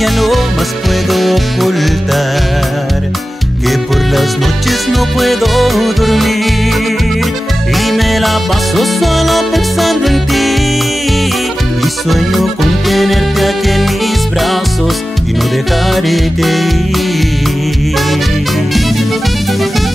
ya no más puedo ocultar que por las noches no puedo dormir y me la paso solo pensando en ti. Y sueño con tenerte aquí en mis brazos y no dejaré de ir.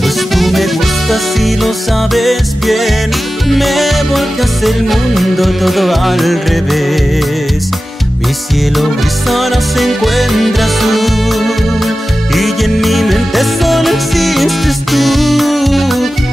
Pues tú me gustas y lo sabes bien me volcas el mundo todo al revés. Cielo gris ahora se encuentra azul y en mi mente solo existes tú.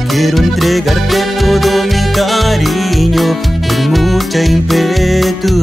Quiero entregarte todo mi cariño con mucha impetu.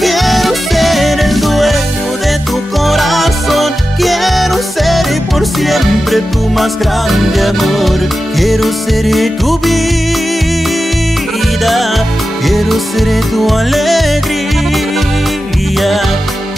Quiero ser el dueño de tu corazón, quiero ser por siempre tu más grande amor. Quiero ser tu vida, quiero ser tu alegría,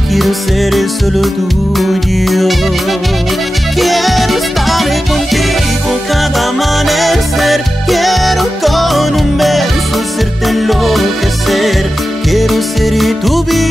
quiero ser solo tuyo. Quiero estar contigo cada amanecer, quiero con un beso hacerte enloquecer. Quiero ser tu vida,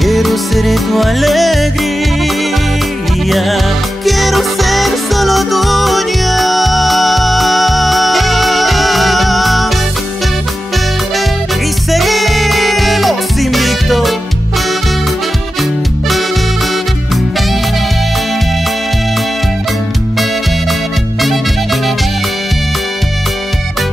quiero ser tu alegría, quiero ser solo tuya.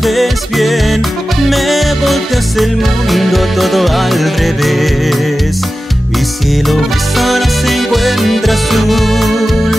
Sabes bien Me volteas el mundo todo al revés. Mi cielo gris ahora se encuentra azul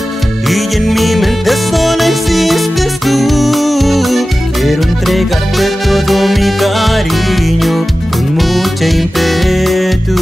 Y en mi mente solo existes tú. Quiero entregarte todo mi cariño Con mucha impetu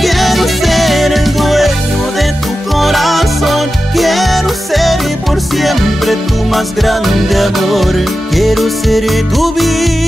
Quiero ser el dueño de tu corazón Quiero ser por siempre tu más grande amor Quiero ser tu vida,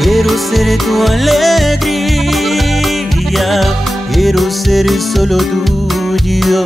quiero ser tu alegría, quiero ser solo tuyo.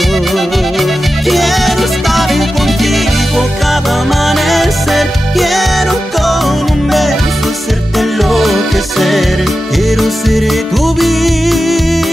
Quiero estar contigo cada amanecer, quiero con un beso hacerte enloquecer. Quiero ser tu vida,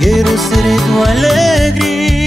quiero ser tu alegría.